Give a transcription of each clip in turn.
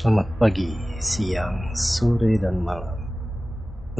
Selamat pagi, siang, sore, dan malam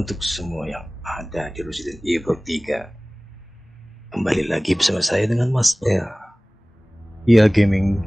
untuk semua yang ada di Resident Evil 3. Kembali lagi bersama saya dengan Mas El. Via Gaming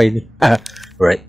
Apa ini? Right.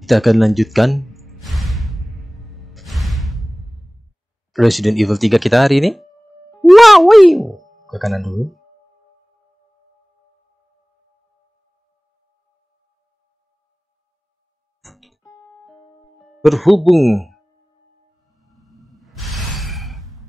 Kita akan lanjutkan Resident Evil 3 kita hari ini. Wow, wow. Ke kanan dulu. Berhubung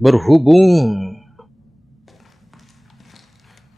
berhubung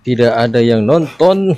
tidak ada yang nonton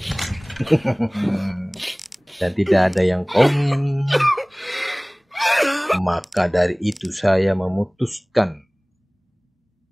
dan tidak ada yang komen maka dari itu saya memutuskan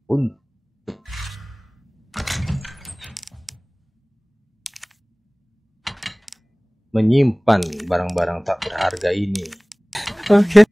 untuk menyimpan barang-barang tak berharga ini. Oke.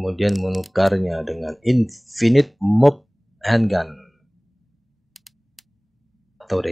kemudian menukarnya dengan infinite mob handgun atau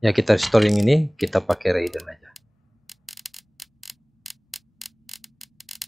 ya kita store yang ini kita pakai Raiden aja.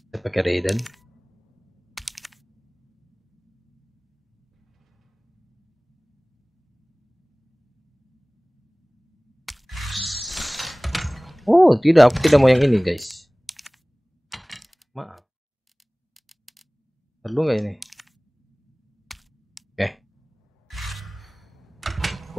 Kita pakai Raiden. Oh tidak aku tidak mau yang ini guys. Maaf. Perlu nggak ini oke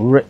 Alright.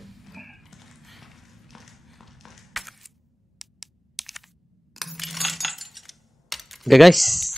Oke guys,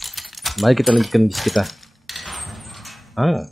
mari kita lanjutkan bis kita. Ah.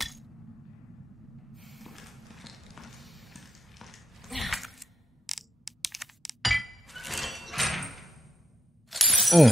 Hmm.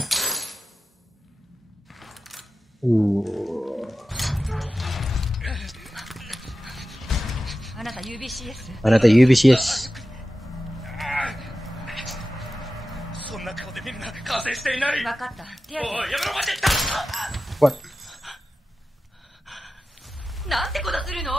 Uh. あなた UBCS あなた UBCS。そんな顔でみんな感染していない。分かった。手当おいやめろマジ What? なんてことするの？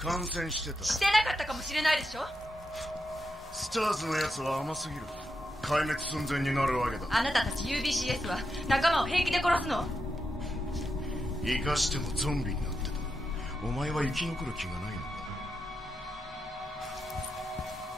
感染してた。してなかったかもしれないでしょ？スターズのやつは甘すぎる。壊滅寸前になるわけだ。あなたたち UBCS は仲間を平気で殺すの？生かしてもゾンビになってた。お前は生き残る気がないのか？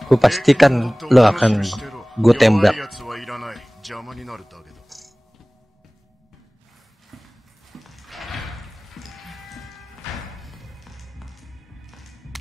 Gue pastikan lo akan gue tembak.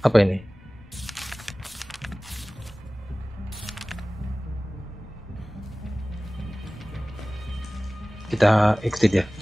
Apa ini? Kita exit ya.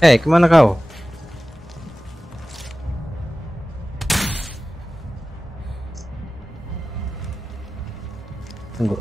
Eh, ke mana kau? Tunggu.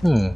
Hmm.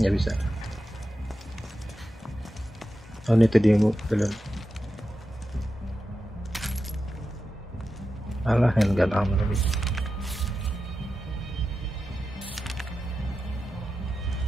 Ya bisa. Oh ini tadi yang belum. Alah handgun aman lagi.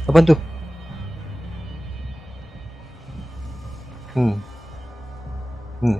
Apa tuh? Hmm. Hmm.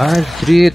Anjrit.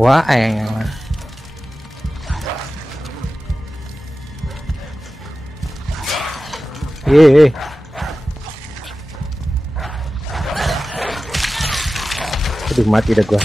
Wah, eh. Eh, eh. Aduh, mati dah gua.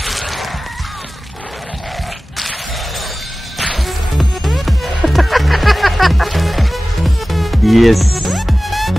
Yes.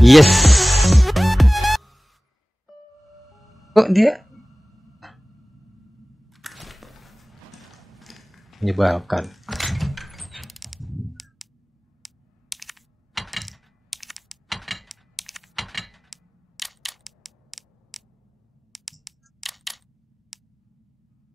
Yes. Kok dia menyebalkan?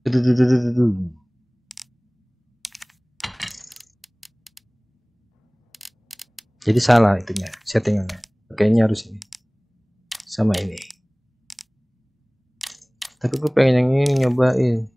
Dudududududu. Jadi salah itunya settingannya. Kayaknya harus ini sama ini. Tapi gue pengen yang ini nyobain.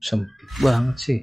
Sempit banget sih.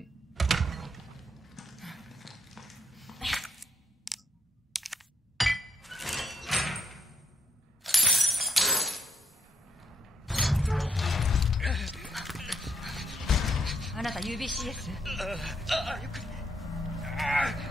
UBCS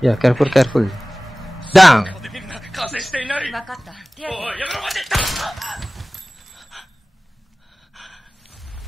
Ya, careful, careful. るな完成していない。分かった。手当て。おいやめろ待て。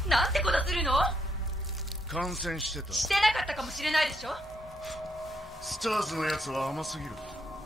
なんてことするの？感染してた。してなかったかもしれないでしょ？スターズのやつは甘すぎる。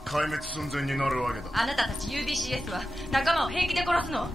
壊滅寸前になるわけだ。あなたたち UBCS は仲間を平気で殺すの？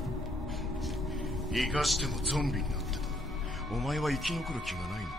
生かしてもゾンビになってた。お前は生き残る気がないの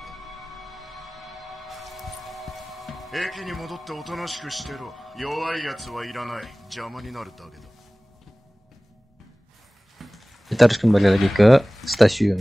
駅に戻っておとなしくしてろ弱いやつはいらない邪魔になるだけだ Kita harus kembali lagi ke stasiun.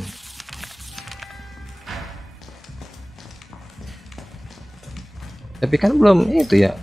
Tapi kan belum itu ya.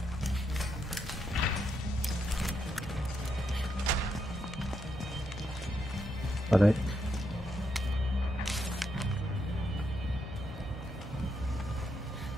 Alright.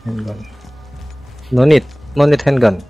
Handgun. No need, no need handgun.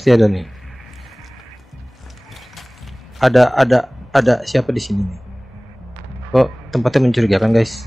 Pasti ada nih. Ada ada ada siapa di sini nih? Kok tempatnya mencurigakan, guys?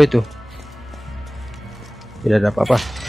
Apa itu? Tidak ada apa-apa.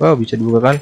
Wow, bisa dibuka kan?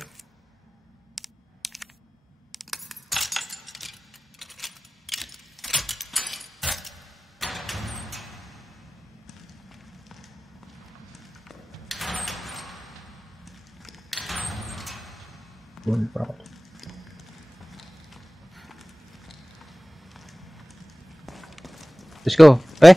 Let's go. Eh?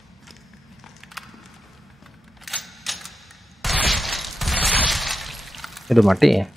Udah mati ya?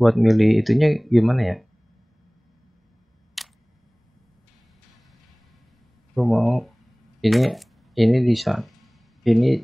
Buat milih itunya gimana ya? Lu mau ini ini di saat ini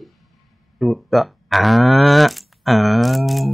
sudah ah ah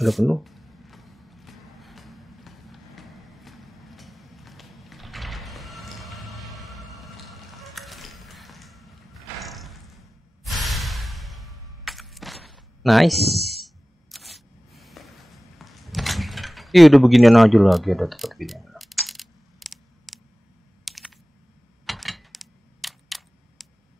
udah penuh. Nice. Ih udah beginian aja lagi ada tempat gini.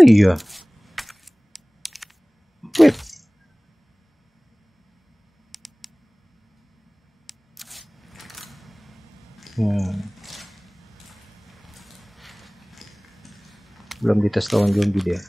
Oh iya. Wait. Hmm. Belum dites lawan zombie dia.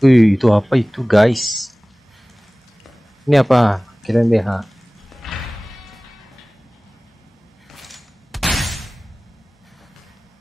Wih, itu apa itu guys? Ini apa? Kirain BH.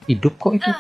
hidup kok itu?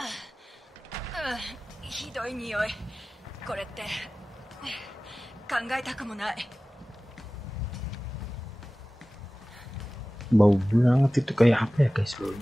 Bau banget itu kayak apa ya guys bau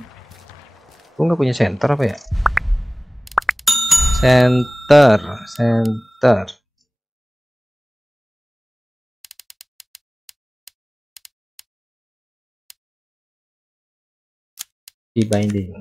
gue nggak punya center apa ya? Center center di binding.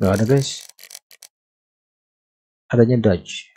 Gak ada guys. Adanya Dodge.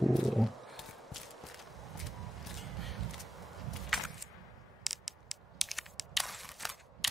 Uh.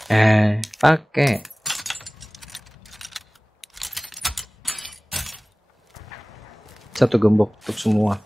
Eh, pakai. Satu gembok untuk semua.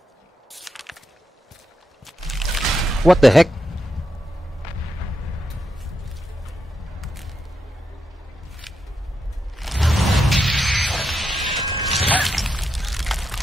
What the heck?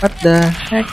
What the heck?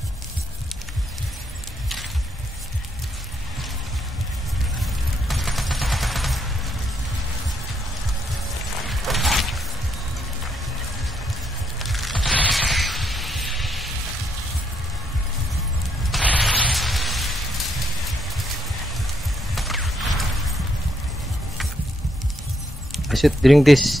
I should drink this.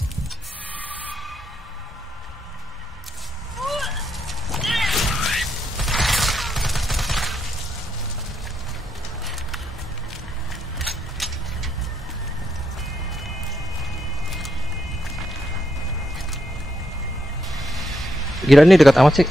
Gila ini dekat amat sih.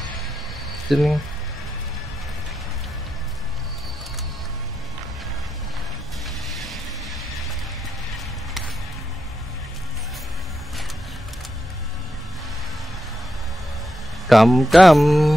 Sini. Come, come.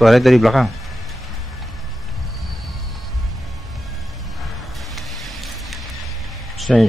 Suaranya dari belakang.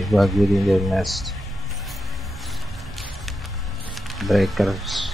Bug within their nest. Breakers.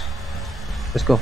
Let's go.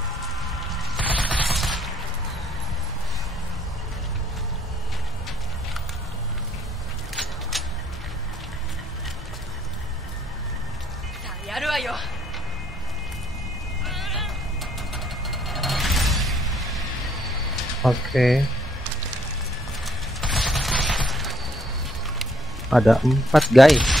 Ada empat guys.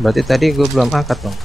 Berarti tadi gue belum angkat dong.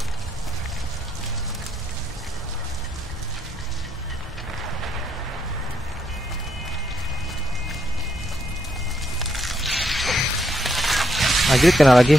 Anjir kena lagi.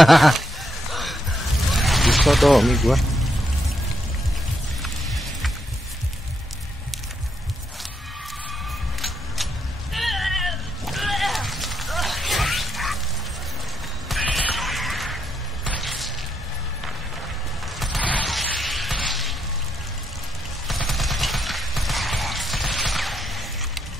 Bisa tuh mi gua.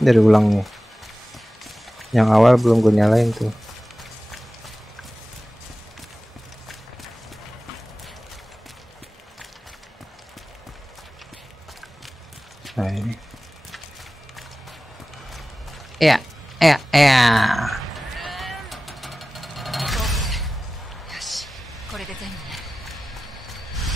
Dari ulang nih. Yang awal belum gue nyalain tuh. Nah ini. Ya ya ya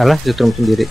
alah setrum sendiri.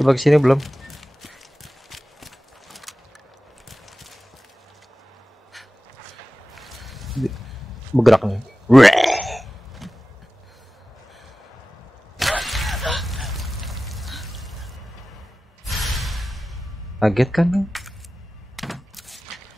Coba ke sini belum bergerak nih kaget kan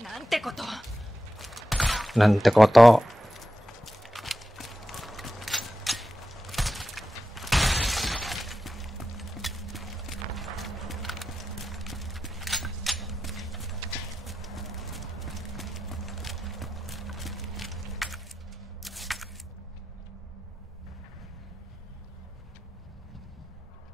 nante koto. Koto.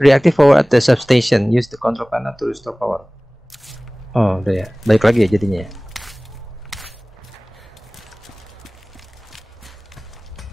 Reactive power at the substation. Use the control panel to restore power. Oh, udah ya. Baik lagi ya jadinya ya.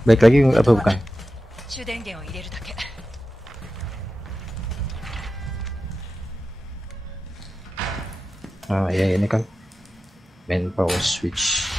Baik lagi apa bukan? Ah oh, ya ini kan main power switch.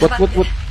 What what what?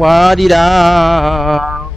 Wadidaw.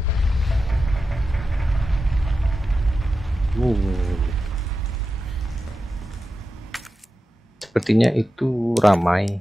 Sepertinya itu ramai.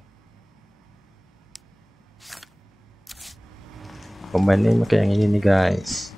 Pemainnya pakai yang ini nih guys.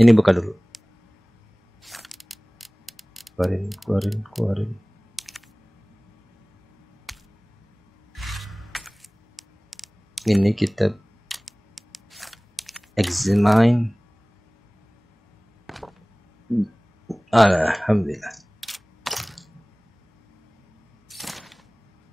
Ini buka dulu. Keluarin, keluarin, keluarin. Ini kita examine. Alhamdulillah.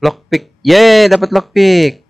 Lockpick. Yeay, dapat lockpick.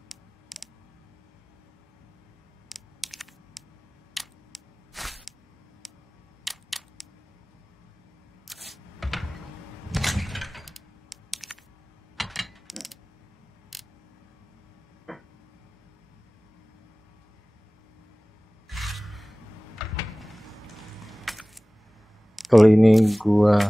Kalau ini gua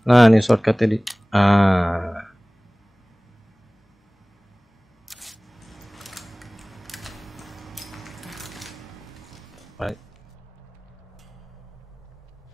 Nah, ini shortcutnya di ah.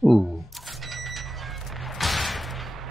Uh.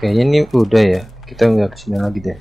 Kayaknya ini udah ya. Kita nggak ke sini lagi deh.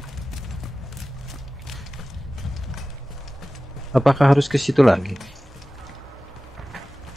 Apakah harus ke situ lagi?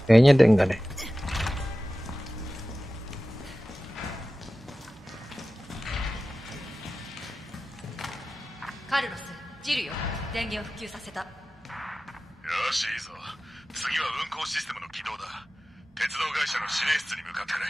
Kayaknya deh enggak deh. カルロスジルよ電源を復旧させた。よしいいぞ。次は運行システムの起動だ。鉄道会社の指令室に向かってくれ。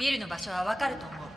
ビルの場所はわかると思う。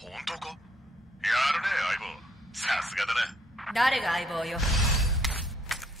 本当か？やるね相棒。さすがだな誰が相棒よ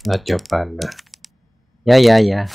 ？Not your panda. Ya ya ya.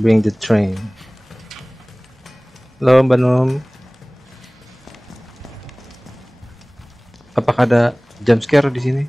Bring the train. Halo Mbak. Apakah ada jump scare di sini?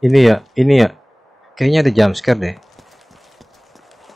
Ini ya, ini ya. Kayaknya ada jump scare deh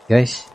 guys.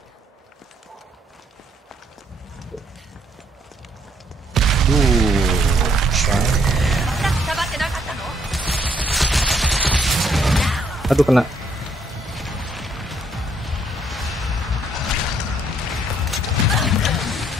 Aduh kena.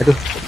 Aduh.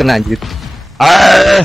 kena anjir. Ah!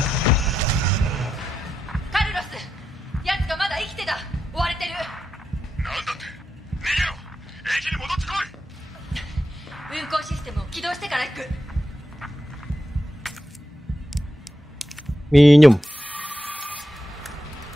ミニョン。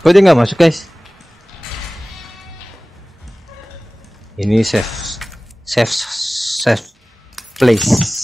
Pwede nga masuk guys. Ini safe. Safe. Safe place.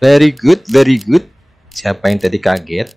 Very good, very good. Siapa yang tadi kaget?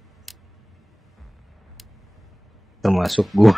Termasuk gua.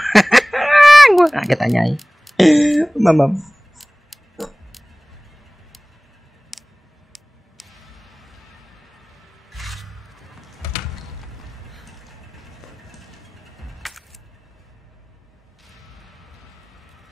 gua kaget tanyai. Mamam.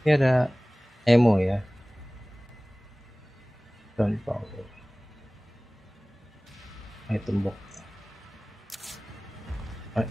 Ini ada emo ya. Dan power. Item box. Right.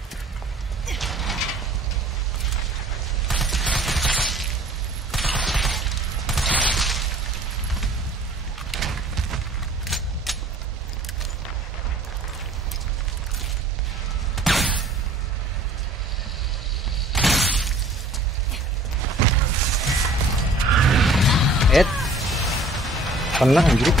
Kena anjir.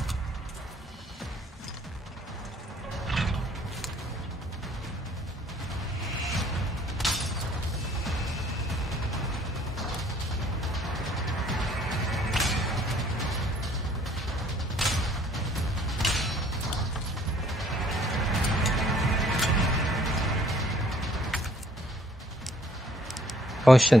Caution.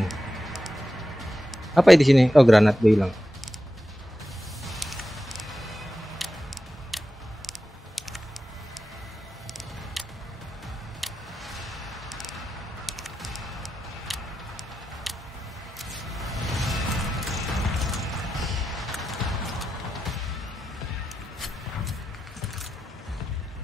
Apa di sini? Oh, granat gue hilang.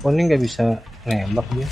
Oh ini nggak bisa nembak dia.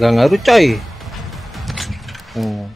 Agak ngaruh coy hmm.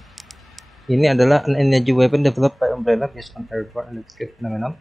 ini adalah an energy weapon developed by Umbrella based on airborne electric phenomenon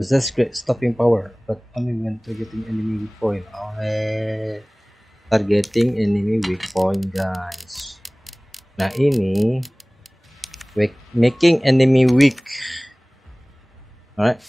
possess great stopping power but only when targeting enemy weak point oh, eh. targeting enemy weak point guys nah ini making enemy weak alright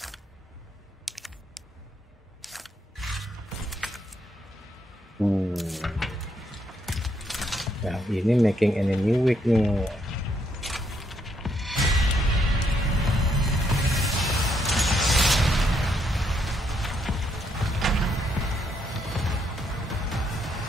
hmm. Nah, ini making enemy weak nih.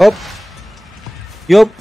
Hop. Yup.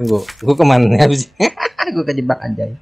Tunggu, gua ke mana habis? gua kejebak aja.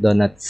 Donuts.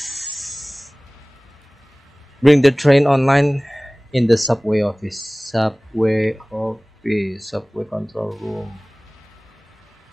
Bring the train online in the subway office. Subway office. Subway control room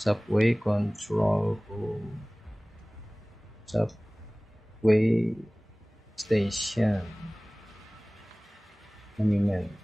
subway control room subway station monument.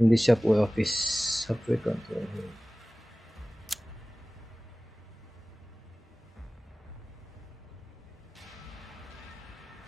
In the subway office subway control room.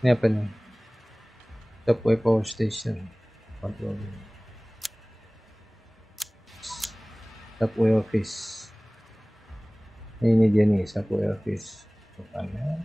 Ini subway power station control room subway office. Ini dia nih subway office. Depannya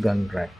gun rack.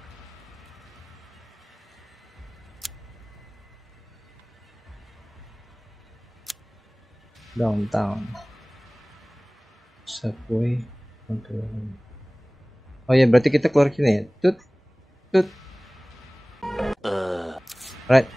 Downtown. Subway control oh ya berarti kita keluar sini ya? Tut tut. Right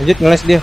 lanjut ngeles dia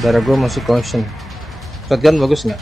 darah gue masih caution shotgun bagus nggak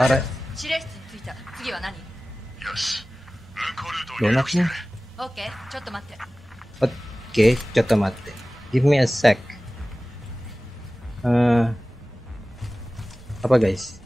Are. Donatnya. Oke, oke. Give me a sec. Uh, apa guys?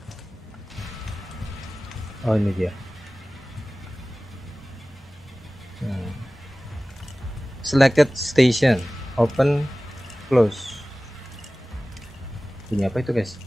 Oh ini dia. Selected station. Open, close. Ini apa itu guys?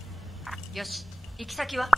よし行き先は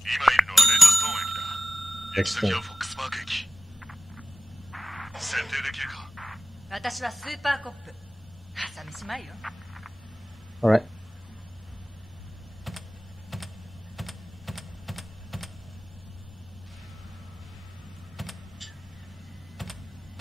今いるのはレッドストーン駅だ駅先はフォックスパーク駅設定できるか私はスーパーコップ朝飯前よ Alright.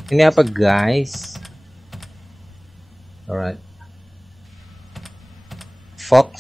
Ini apa guys? Alright. Fox.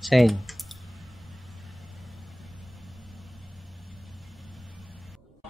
Chain.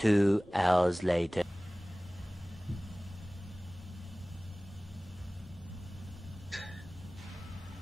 Two hours later.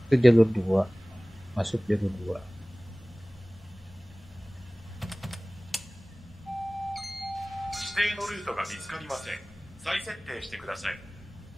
Itu jalur dua. Masuk jalur dua. ルートが見つかりません再設定してください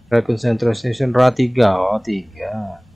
Raccoon Central Station RA 3. Oh, 3.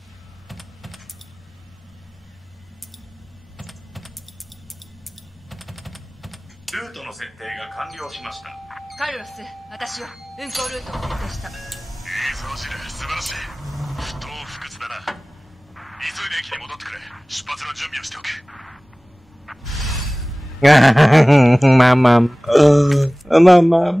mamam. Uh, mamam.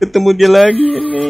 Ketemu dia lagi ini.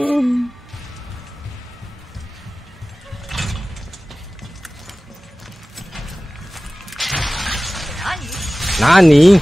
Nani?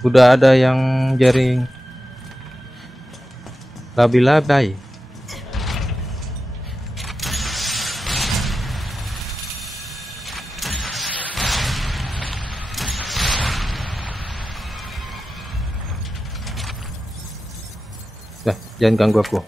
Udah ada yang jaring labi-labai. Jangan ganggu aku.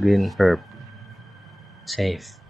Green herb. Safe.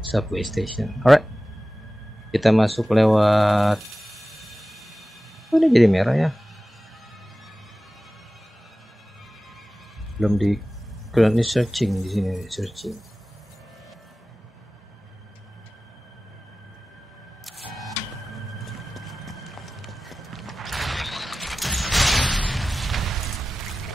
Subway station. Alright. Kita masuk lewat. Oh, ini jadi merah ya. Belum di currently searching di sini searching.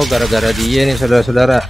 Oh, gara-gara dia nih saudara-saudara.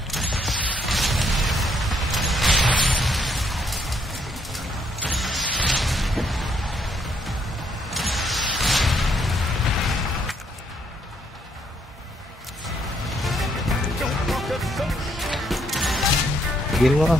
Gini loh.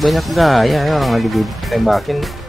Banyak gaya ya orang lagi ditembakin.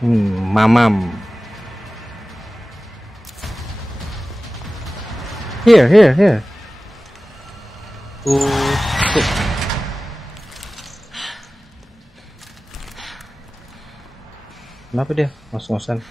Hmm, mamam. Here, here, here. Tuh, tuh. Kenapa dia ngos-ngosan?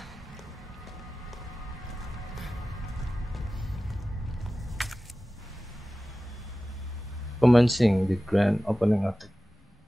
commencing the grand opening of the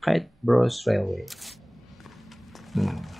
Kite Bros Railway. Hmm.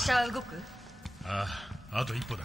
列車は動く？あああと一歩だ。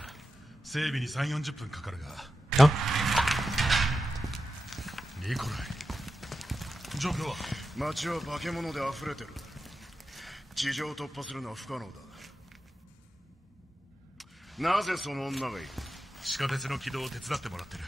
整備に3 4 0分かかるが。Huh? ニコライ状況は？街は化け物で溢れてる。地上を突破するのは不可能だ。なぜその女がいる？地下鉄の軌道を手伝ってもらってる。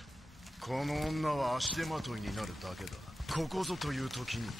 この女は足手まといになるだけだ。ここぞという時に引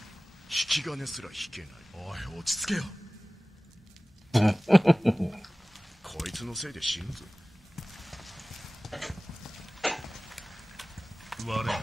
き金すら引けない。おい落ち着けよこいつのせいで死ぬぞ。悪いな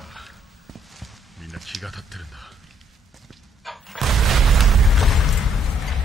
みんな気が立ってるんだ。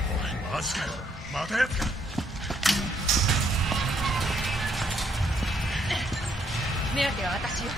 おいマジかよ。またやつか。目当ては私よ。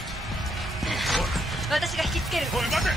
私が引きつける。おい待て。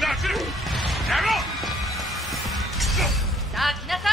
なってる。やろ。うさあ来なさい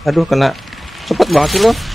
Aduh kena cepet banget sih lo.「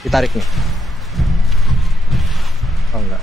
Ditarik nih. Oh enggak.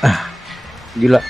Ah, gila.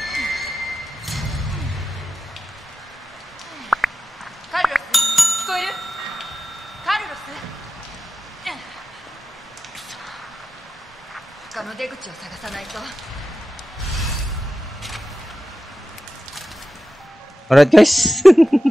Alright guys,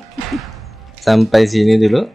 sampai sini dulu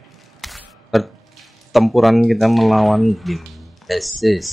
pertempuran kita melawan Bim Desis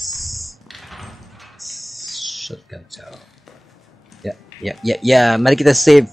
Shotgun Chow. Ya, ya, ya, ya, mari kita save.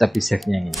Tapi save-nya yang ini.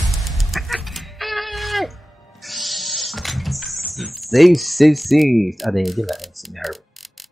save, save, save. Ada yang di sini herb.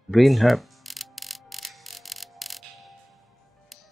Green herb.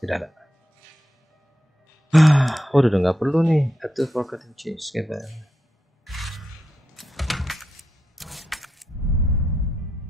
Tidak ada. Oh, udah nggak perlu nih. Atau forgotten change kita.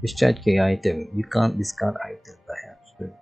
Discharge key item. You can't discard item perhaps. But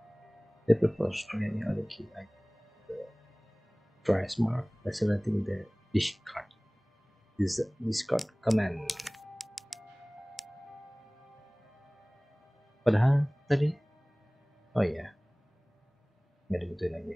they prefer storing any other key item. The price mark selecting the discard. This discard command. Padahal tadi. Oh iya. Nggak dibutuhin lagi.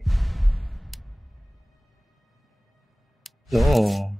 No.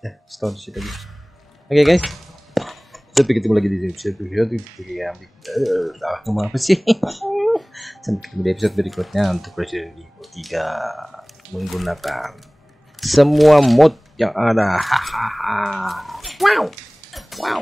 Ya, stop di situ aja. Oke guys. Sampai ketemu lagi di episode episode yang ah, ngomong apa sih? Sampai ketemu di episode berikutnya untuk Resident Evil 3 menggunakan semua mod yang ada. Hahaha. wow. Wow.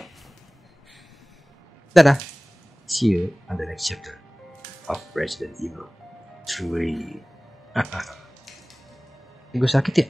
Dadah. See you on the next chapter of Resident Evil 3. Gue sakit ya?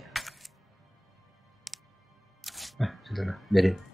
Ah, sudah lah, biarin.